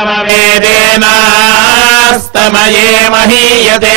सामवेदेनास्तमये महीयते।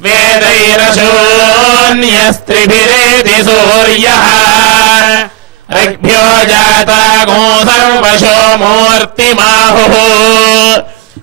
वेदैरशून्यस्त्रिभिरेति सूर्यः। ऋग्भ्यो जाता सर्वशो मूर्तिमाहुः।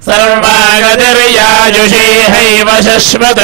सर्वागतिर्याजुषे हैव शश्वत्।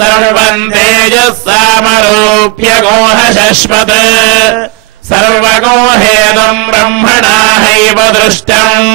सर्वम् तेजः सामरूप्य गोह शश्वत् सर्वगोहेदम् ब्रह्मणा हैव दृष्टम्।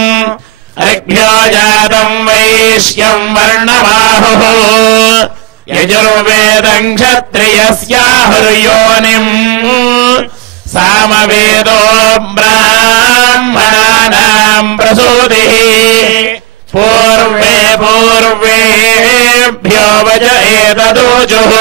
ऋग्भ्यो जातम् वैश्यम् वर्णबाहुः यजुर्वेदम् क्षत्रियस्याहुर्योनिम् सामवेदो ब्राह्मणानाम् प्रसूतिः। पूर्वे पूर्वेभ्यो वज एतदूजुः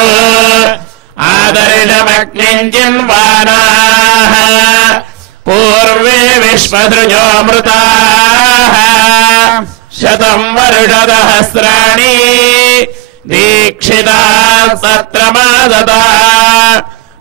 आदर्शमग्निञ्जिन्वानाः पूर्वे विश्वसृजोऽमृताः शतम् वर्षदहस्राणि दीक्षिता सत्रमादता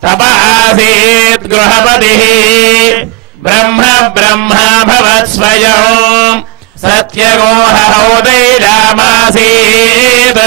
तपासीत् गृहपतिः। ब्रह्म ब्रह्मा भवत् स्वयम् सत्यगोहौदैरामासीत्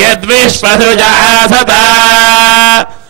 यद्विश्वसृजा सता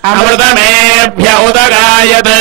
अमृतमेभ्य उदगायत्।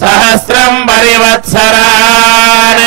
सहस्रम् परिवत्सरान्।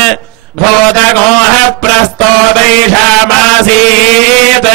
भूतगोह प्रस्तोदैषामासीत्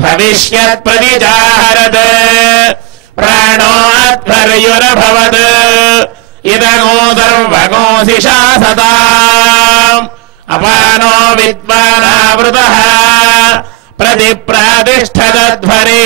भविष्यत्प्रतिजाहरत् प्राणोऽध्वर्युरभवत्। इदगो सर्वगोशिषा सदा अपानो विद्वानावृतः। प्रतिप्रातिष्ठदध्वरे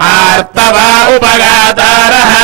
आर्तवा उपगातारः।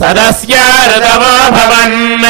सदस्या ऋतवो भवन्।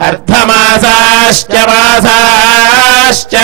अर्धमासाश्च मासाश्च।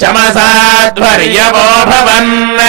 चमसाध्वर्यवो भवन्।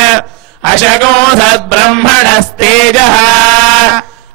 अशगो सद्ब्रह्मणस्तेजः।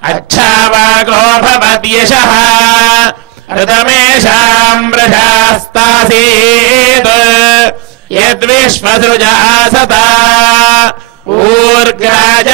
अच्छावागो भवद्यशः। ऋतमेषाम् वृषास्तासीत्। यद्विश्वसृजा सता ऊर्ग्राजानमुदवहत्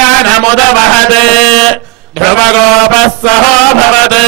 ध्रुवगोपः सहोऽभवत्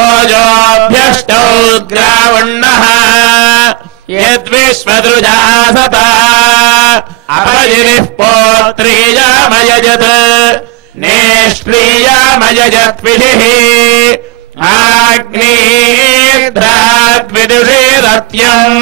ओजोऽभ्यष्टौ ग्रावण्णः। यद्विश्वदृजा सता पोत्रीयामयजत्। नेष्ट्रीयामयजत्विषिः आग्नेद्राद्विदुषे दत्यम्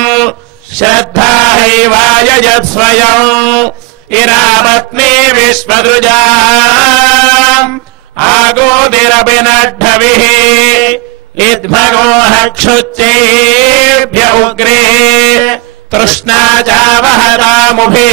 श्रद्धा हैवायजत् स्वयम् इरावत्नी विश्वदृजा। आगोदिरभिनड्ढविः इद्भगो हक्षुच्चेभ्य उग्रे। तृष्णा चावहरामुभे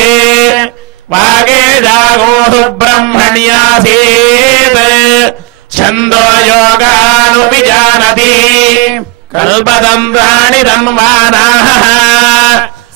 वागे जागोः ब्रह्मण्यासीत् छन्दो योगानुविजानति। कल्पतम् प्राणितम् वानाः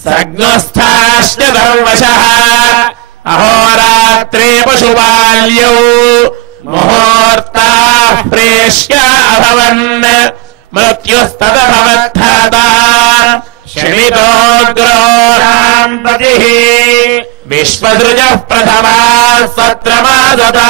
सर्वशः अहोरात्रे पशुबाल्यौ मुहूर्ताः प्रेष्य अभवन्। मृत्युस्तदभवत्थाता शमितोऽग्रोराम् पतिः। विश्वसृजः प्रथमा सत्रमादता।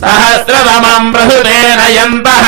सहस्रतमम् प्रसुतेन यन्तः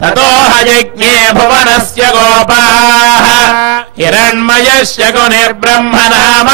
ततो हयज्ञे भुवनस्य गोपाः हिरण्मयस्य गुनिर्ब्रह्म नाम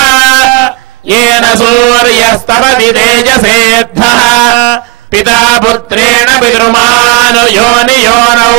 येन सूर्यस्तपति तेजसेद्धः पिता पुत्रेण पितृमानु योनि योनौ।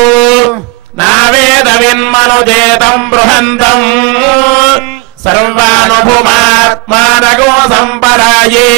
नावेदविन्मनुजेतम् बृहन्तम्। सर्वानुभुमात्मानगो सम्पराये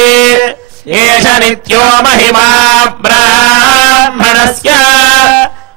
एष नित्यो महिमा ब्राह्मणस्य।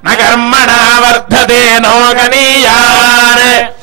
न कर्मणा वर्धते नोगनीयान्। तस्यैवात्मा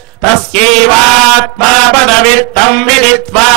पदवित्तम् विदित्वा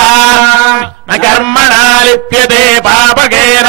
न कर्मणा लिप्यते पापकेन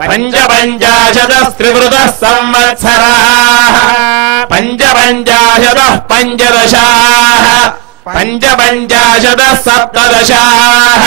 पञ्चपञ्चाशतस्त्रिवृतः संवत्सराः पञ्चपञ्चाशतः पञ्चदशाः पञ्चपञ्चाशतः सप्तदशाः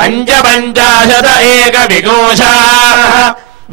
पञ्चपञ्चाशत एकविकोशाः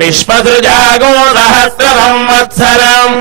विश्वसृजागो सहस्रसंवत्सरम्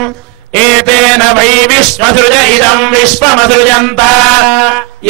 एतेन वै विश्वसृज इदम् विश्वमसृजन्त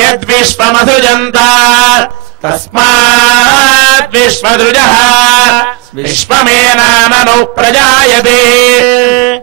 यद्विश्वमसृजन्त तस्मात् विश्वसृजः विश्वमेनाननु प्रजायते।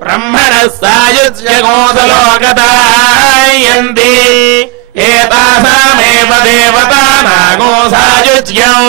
ब्रह्मणः सायुज्य गोसलोकतायन्ति एतासामेव देवतानागो सायुज्यम् साष्टिदागम्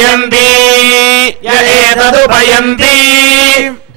यन्ति य एतदुपयन्ति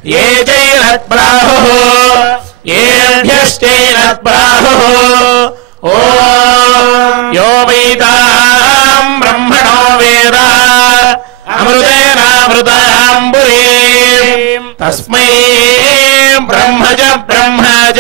ये चैरत्प्राहुः येभ्यश्चैरत्प्राहुः ओ यो वैताम् ब्रह्मणो वेद अमृतेनामृताम्बुरे। तस्मै ब्रह्म च ब्रह्म च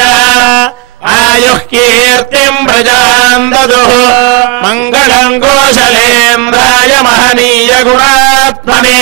आयुः कीर्तिम् प्रजाम् ददुः मङ्गलम् कोशलेन्द्राय महनीय गुणात्मने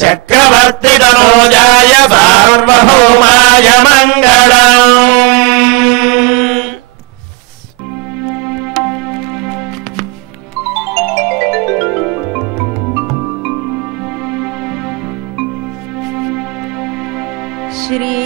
चक्रवर्ति तनोजाय सार्वभौमाय मङ्गलम्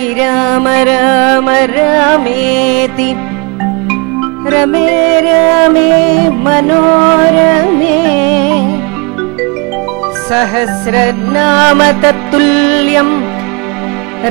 श्रीराम राम रामेति। रमे रमे मनोरमे। सहस्रनाम तत्तुल्यम्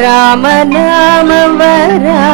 राम नाम वरानने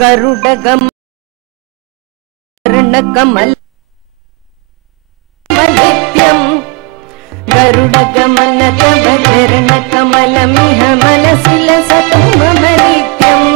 गरुडगम् चरणकमलमिह मनसि लसतु मम नित्यम्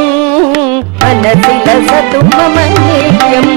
मनसि लसतु मम नित्यम्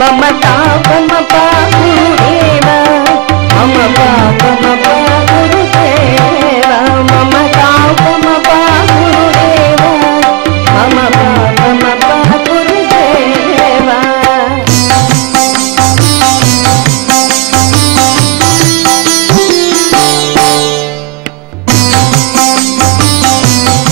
मम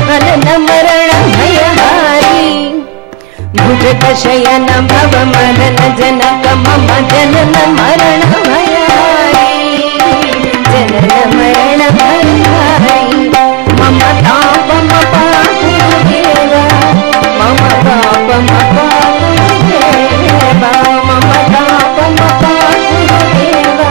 मनन मरण भयहारी। भुजगशयन भव मदन जनक मम जनन मरण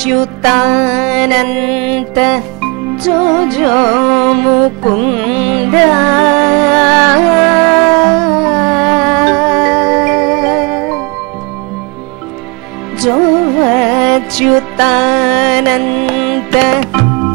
अच्युतानन्त जो जो मुकुन्द। जो अच्युतानन्त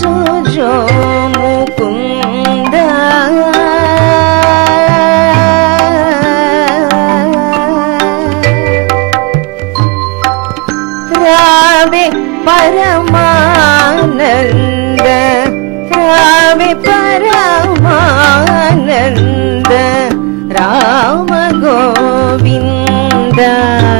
जो जो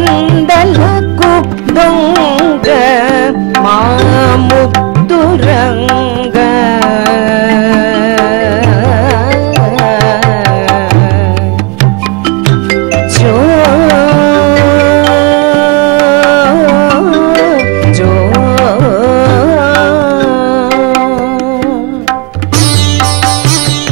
మండలకు దొంగ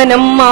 ಬಂದಾನಮ್ಮ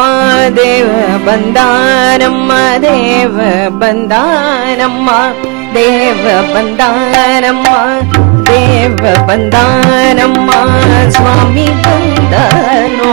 ದೇವ ಬಂದಾನಮ್ಮ ದೇವ ಬಂದಾನಮ್ಮ ದೇವ ಬಂದಾನಮ್ಮ ದೇವ ಬಂದಾನಮ್ಮ ಸ್ವಾಮಿ ಬಂದನೋ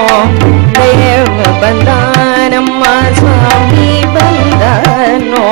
ದೇವ ಬಂದಾನಮ್ಮ ಸ್ವಾಮಿ ಬಂದನೋ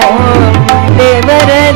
ದೇವರ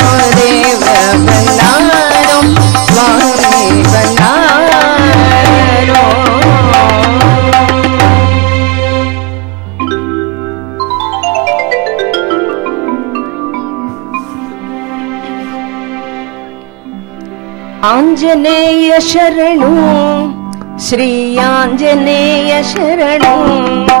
श्रियाञ्जनेयशरणम्।